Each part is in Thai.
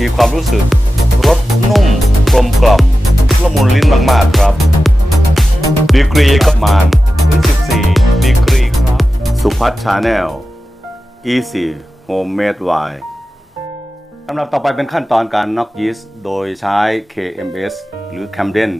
มีความรู้สึกรสนุ่มกลมกล่อมละมุนลิ้นมาก ๆ ครับ ดีกรีก็ประมาณถึง14ดีกรีครับ สุพัฒชาแนล Easy Homemade Wine ลำดับต่อไปเป็นขั้นตอนการน็อกยีสต์โดยใช้ KMS หรือ Camden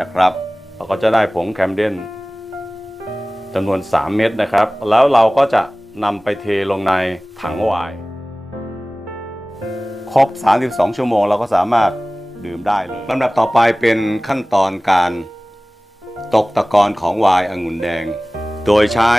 นะครับ เราก็จะได้ผง Camden จำนวน 3 เม็ดนะครับ แล้วเราก็จะนำไปเทลงในถังไวน์ ครบ 32 ชั่วโมง เราก็สามารถดื่มได้เลยลำดับต่อไปเป็นขั้นตอนการตกตะกอนของไวน์องุ่นแดง โดยใช้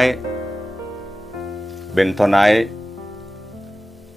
bentonite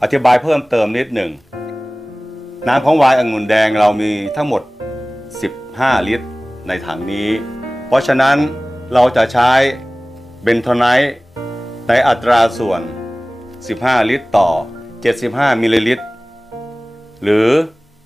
อธิบายเพิ่มเติมนิดหนึ่ง น้ำของไวน์องุ่นแดงเรามีทั้งหมด 15 ลิตรในถังนี้ เพราะฉะนั้นเราจะใช้ bentonite ในอัตราส่วน 15 ลิตรต่อ 75 มิลลิลิตร หรือ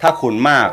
ถ้าขุ่นมาก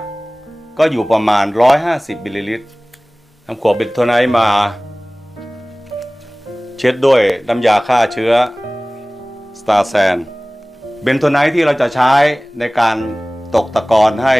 ก็อยู่ประมาณ 150มิลลิลิตรนำขวด bentonite มา เช็ดด้วยน้ำยาฆ่าเชื้อ Star San bentonite ที่เราจะใช้ในการตกตะกอนให้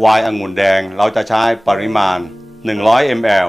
ไวน์องุ่นแดง เราจะใช้ปริมาณ 100 ml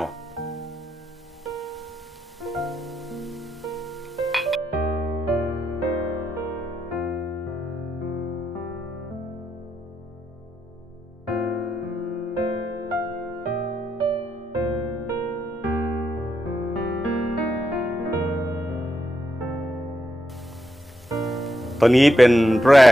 ตัวนี้เป็นแร่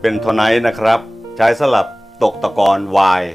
bentonite นะครับ ใช้สำหรับตกตะกอนไวน์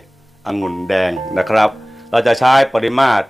องุ่นแดงนะครับ เราจะใช้ปริมาตร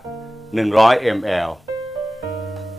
100 ml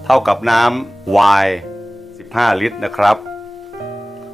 เท่ากับน้ำไวน์15 ลิตรนะครับ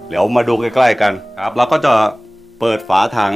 เดี๋ยวมาดูใกล้ๆกันครับ เราก็จะเปิดฝาถัง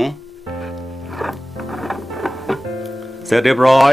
เสร็จเรียบร้อย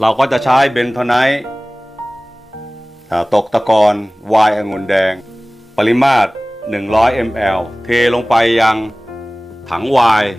เราก็จะใช้ bentoniteตกตะกอนไวน์องุ่นแดง ปริมาตร 100 ml เทลงไปยังถังไวน์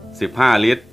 15 ลิตร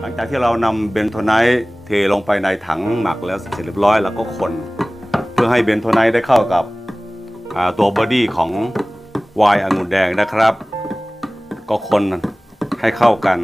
หลังจากที่เรานำ bentonite เทลงไปในถังหมักแล้วเสร็จเรียบร้อยแล้วก็คน เพื่อให้ bentonite ได้เข้ากับตัว body ของไวน์องุ่นแดงนะครับ ก็คนให้เข้ากัน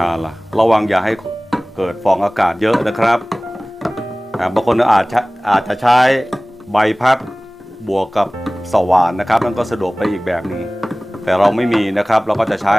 อ่าล่ะระวังอย่าให้เกิดฟองอากาศเยอะนะครับอ่บางคนอาจจะอาจจะใช้ใบพัดบวกกับสว่านนะครับนั่นก็สะดวกไปอีกแบบนึงแต่เราไม่มีนะครับ เราก็จะใช้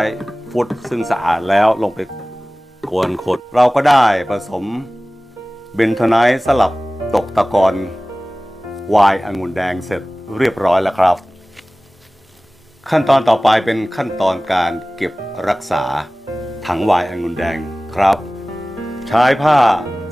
ฟุตซึ่งสะอาดแล้วลงไปกวนขด เราก็ได้ผสม bentonite สลับตกตะกอนวน์องุ่นแดงเสร็จเรียบร้อยแล้วครับ ขั้นตอนต่อไปเป็นขั้นตอนการเก็บรักษา ถังวน์องุ่นแดงครับ ใช้ผ้า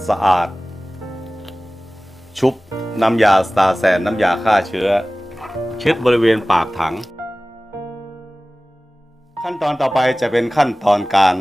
สะอาด ชุบน้ำยาสตาแซนน้ำยาฆ่าเชื้อ เช็ดบริเวณปากถัง ขั้นตอนต่อไปจะเป็นขั้นตอนการ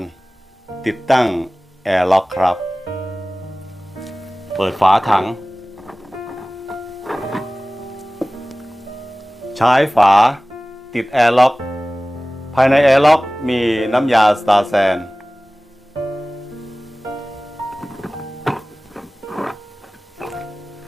ติดตั้ง airlock ครับ เปิดฝาถัง ใช้ฝาติด airlock ภายใน airlock มีน้ำยา Star San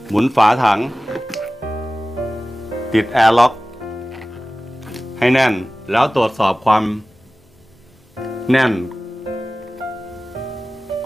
หมุนฝาถัง ติด airlock ให้แน่นแล้วตรวจสอบความแน่น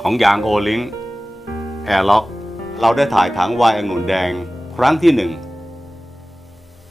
ของยางโอลิงแอร์ล็อก เราได้ถ่ายถังวน์องุ่นแดงครั้งที่หนึ่ง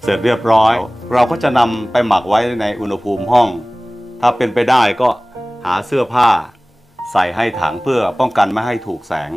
เสร็จเรียบร้อย เราก็จะนำไปหมักไว้ในอุณหภูมิห้อง ถ้าเป็นไปได้ก็หาเสื้อผ้า ใส่ให้ถังเพื่อป้องกันไม่ให้ถูกแสง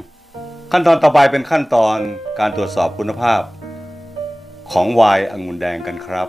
ขั้นตอนต่อไปเป็นขั้นตอนการตรวจสอบคุณภาพ ของไวน์องุ่นแดงกันครับ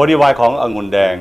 บริวายขององุ่นแดง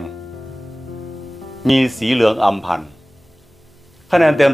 มีสีเหลืองอำพันธ์คะแนนเต็ม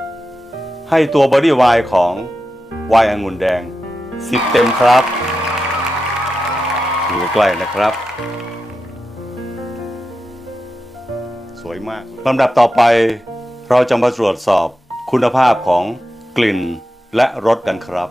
10ให้ตัวบอดี้ไวน์ของไวน์องุ่นแดง10เต็มครับอยู่ใกล้นะครับ สวยมากลำดับต่อไปเราจะมาตรวจสอบคุณภาพของกลิ่นและรสกันครับ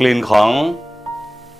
กลิ่นของ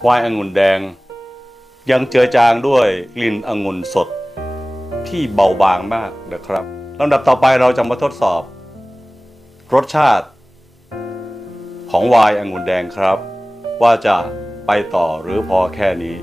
ไวน์องุ่นแดง ยังเจือจางด้วยกลิ่นองุ่นสดที่เบาบางมากนะครับลำดับต่อไปเราจะมาทดสอบ รสชาติ ของไวน์องุ่นแดงครับ ว่าจะไปต่อหรือพอแค่นี้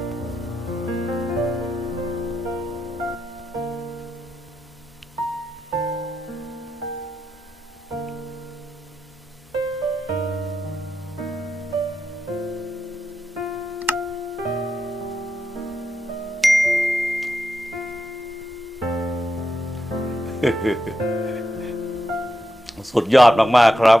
สุดยอดมากๆครับ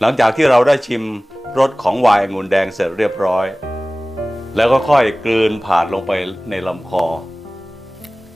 หลังจากที่เราได้ชิมรสของไวน์องุ่นแดงเสร็จเรียบร้อย แล้วก็ค่อยกลืนผ่านลงไปในลำคอ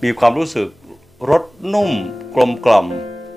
มีความรู้สึกรสนุ่มกลมกล่อม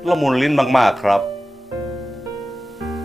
ละมุนลิ้นมากๆครับ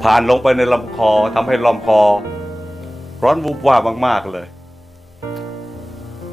ผ่านลงไปในลำคอทำให้ลำคอ ร้อนวุบว่ามากๆเลย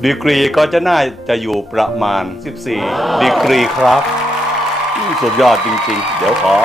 ดีกรีก็จะน่าจะอยู่ประมาณ 14 ดีกรีครับ สุดยอดจริง ๆ เดี๋ยวขอ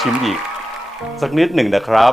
ชิมอีก สักนิดหนึ่งนะครับ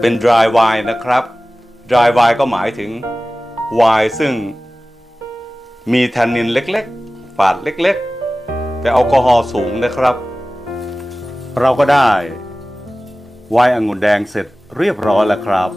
เป็น dry wine นะครับ dry wine ก็หมายถึงไวน์ซึ่งมีแทนนินเล็ก ๆ ฝาดเล็ก ๆ แต่แอลกอฮอล์สูงนะครับ เราก็ได้ ไวน์องุ่นแดงเสร็จเรียบร้อยแล้วครับ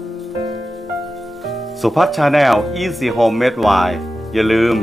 สุพัฒชาแนล Easy Home Made Wine อย่าลืม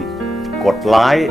กดไลค์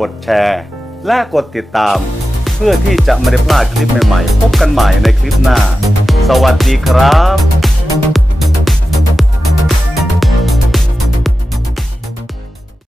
กดแชร์ และกดติดตาม เพื่อที่จะไม่ได้พลาดคลิปใหม่ๆ พบกันใหม่ในคลิปหน้า สวัสดีครับ